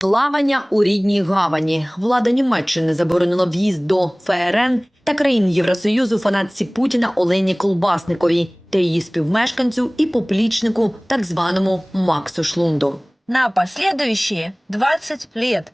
Плавання у рідній гавані. Влада Німеччини заборонила в'їзд до ФРН та країн Євросоюзу фанатці Путіна Олені Колбасниковій та її співмешканцю і поплічнику, так званому Максу Шлунду. на последующие 20 лет.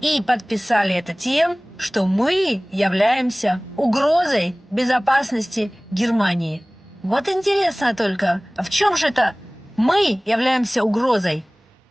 И подписали это тем, что мы являемся угрозой безопасности Германии. Вот интересно только, а в чем же это мы являемся угрозой?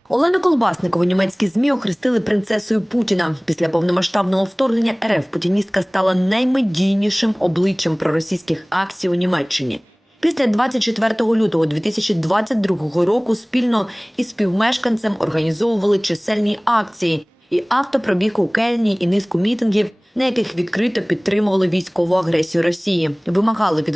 Олену Колбасникову німецькі змі охрестили принцесою Путіна. Після повномасштабного вторгнення РФ путіністка стала наймедійнішим обличчям проросійських акцій у Німеччині. Після 24 лютого 2022 року спільно із співмешканцем організовували чисельні акції і автопробіг у Кельні і низку мітингів, на яких відкрито підтримували військову агресію Росії, вимагали від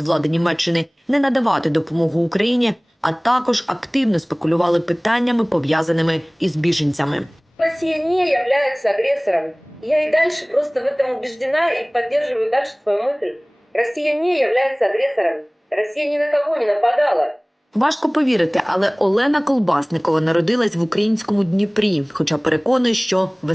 влади Німеччини не надавати допомогу Україні, а також активно спекулювали питаннями, пов'язаними із біженцями. Россия не является агрессором. Я и дальше просто в этом убеждена и поддерживаю дальше свою мысль. Россия не является агрессором. Россия ни на кого не нападала. Важко повірити, але Олена Колбасникова народилась в українському Дніпрі, хоча переконує, що в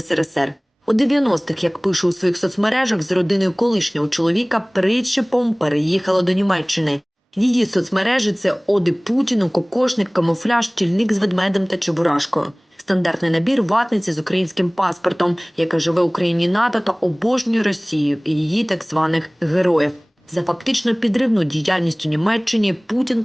СРСР. У 90-х, як пише у своїх соцмережах, з родиною колишнього чоловіка причепом переїхала до Німеччини. Її соцмережі це оди Путіну, кокошник, камуфляж, тільник з ведмедем та чебурашкою. Стандартний набір ватниці з українським паспортом, яка живе в Україні НАТО та обожнює Росію і її так званих героїв. За фактично підривну діяльність у Німеччині Путін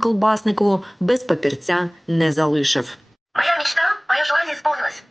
Колбасникову без папірця не залишив. Моя мечта, мое желание исполнилось.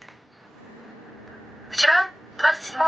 Вчера, 27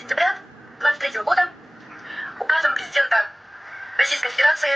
сентября 23 года, указом президента Российской Федерации,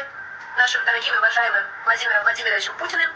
нашим дорогим и уважаемым Владимиром Владимировичем Путиным,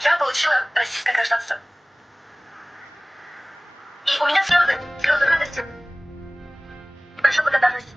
я получила российское гражданство. И у меня слезы, слезы радости, и большой благодарности.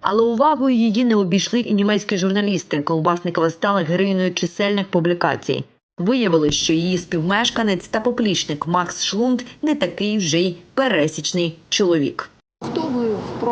Але увагою її не обійшли і німецькі журналісти. Колбасникова стала героїною чисельних публікацій. Виявилось, що її співмешканець та поплічник Макс Шлунд не такий вже й пересічний чоловік.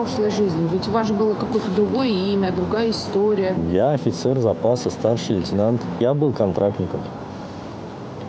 Прошлой жизни? Ведь у вас же было какое-то другое имя, другая история. Я офицер запаса, старший лейтенант. Я был контрактником.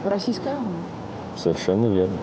Российская армия. Совершенно верно.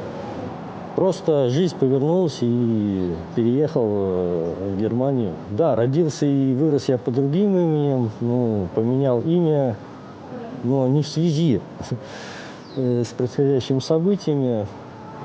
Просто жизнь повернулась и переехал э, в Германию. Да, родился и вырос я по другим именем, ну, поменял имя, но не в связи э, с происходящими событиями.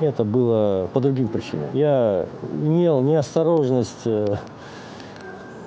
Это было по другим причинам. Я имел неосторожность э,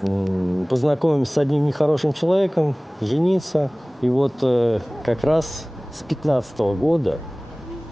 м, познакомиться с одним нехорошим человеком, жениться. И вот э, как раз с 15 года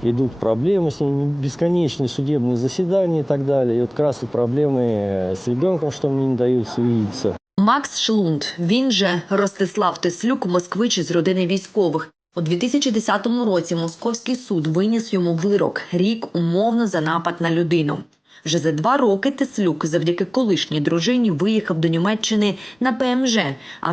идут проблемы с ними, бесконечные судебные заседания и так далее. И вот как раз и проблемы э, с ребенком, что мне не дают увидеться. Макс Шлунд, він же Ростислав Теслюк, москвич із родини військових. У 2010 році московський суд виніс йому вирок рік умовно за напад на людину. Вже за два роки Теслюк завдяки колишній дружині виїхав до Німеччини на ПМЖ, а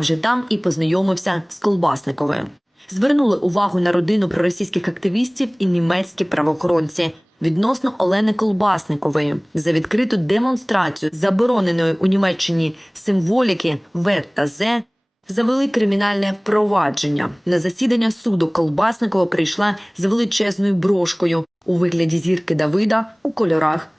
вже там і познайомився з Колбасниковою. Звернули увагу на родину проросійських активістів і німецькі правоохоронці відносно Олени Колбасникової за відкриту демонстрацію забороненої у Німеччині символіки В та З завели кримінальне провадження. На засідання суду Колбасникова прийшла з величезною брошкою у вигляді зірки Давида у кольорах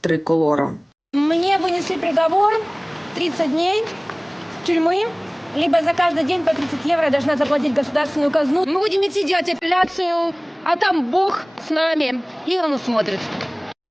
триколору. Мне вынесли приговор 30 дней тюрьмы, либо за каждый день по 30 евро я должна заплатить государственную казну. Мы будем идти делать апелляцию, а там Бог с нами, и он усмотрит.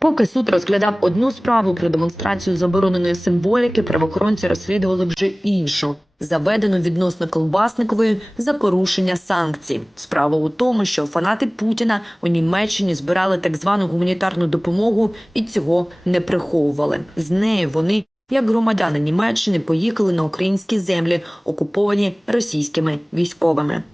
Поки суд розглядав одну справу про демонстрацію забороненої символіки, правоохоронці розслідували вже іншу, заведену відносно Колбасникової за порушення санкцій. Справа у тому, що фанати Путіна у Німеччині збирали так звану гуманітарну допомогу і цього не приховували. З нею вони, як громадяни Німеччини, поїхали на українські землі, окуповані російськими військовими.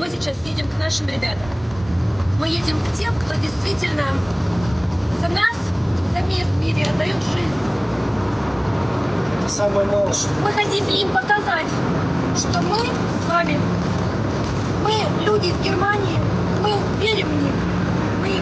Мы сейчас едем к нашим ребятам. Мы едем к тем, кто действительно за нас, за мир в мире отдает жизнь. Мы хотим им показать, что мы с вами, мы люди из Германии, мы верим в них, мы,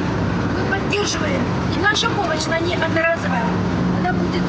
мы поддерживаем. И наша помощь, она не одноразовая, она будет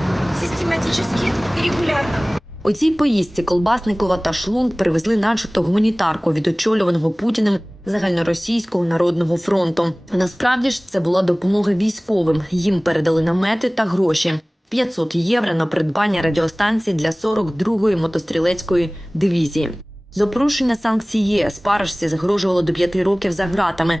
систематически и регулярно. У цій поїздці Колбасникова та Шлунг привезли начебто гуманітарку від очолюваного Путіним загальноросійського народного фронту. Насправді ж це була допомога військовим. Їм передали намети та гроші. 500 євро на придбання радіостанції для 42-ї мотострілецької дивізії. За порушення санкцій ЄС парашці загрожувало до 5 років за ґратами,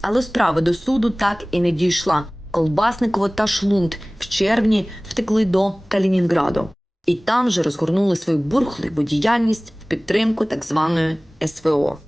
але справа до суду так і не дійшла. Колбасниково та Шлунд в червні втекли до Калінінграду. І там же розгорнули свою бурхливу діяльність в підтримку так званої СВО.